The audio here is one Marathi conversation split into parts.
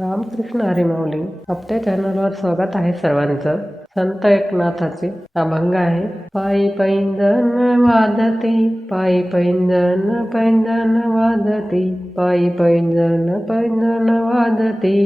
रामकृष्ण हरिमाऊली आपल्या चॅनलवर स्वागत आहे सर्वांचं. संत एकनाथाचे अभंग आहे. पायी पैंजन वादते पायी पैंजन पैंजन वाजती पायी पैंजन पैंजन वाजती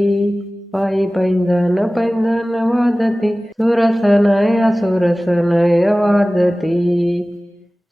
पायी पैंजन पैंजन वाजती सुरसनय सुरसनय वाजती.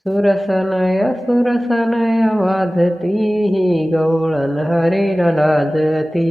सुरसनय सुरसनय वाजती ही गवळण हरीला लाजती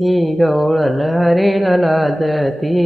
ही गवळण हरीला लाजती.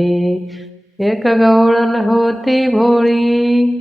एक गौळन होती भोळी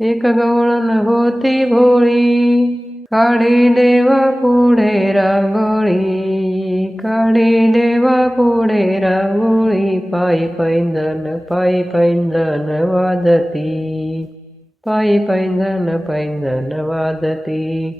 एक गौळन होती भोळी काढी देवा पुढे रांगोळी काढी देवा पुढे रांगोळी पायी पैंदन पायी पैंदन वाजती. पायी पैंजन पैंजन वाजती.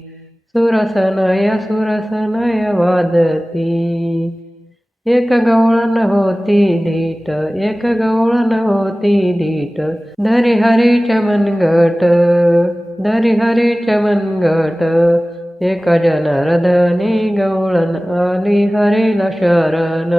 सुरसनय सुरसनय वाजती. एक गवळण होती दीट एक गवळण होती दीट धरी हरीच्या मनगट धरी हरीच्या मनगट एक जनार्दनी गवळण आली हरीला शरण.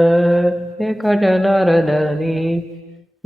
एक जनार्दनी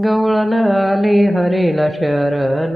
गवळण आली हरीला शरण.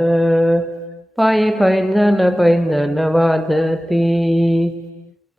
पायी पैंजन पैंजन वाजती.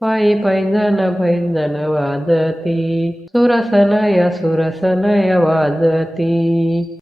पायी पैंजन पैंजन वाजती. सुरसनय सुरसनय वाजती.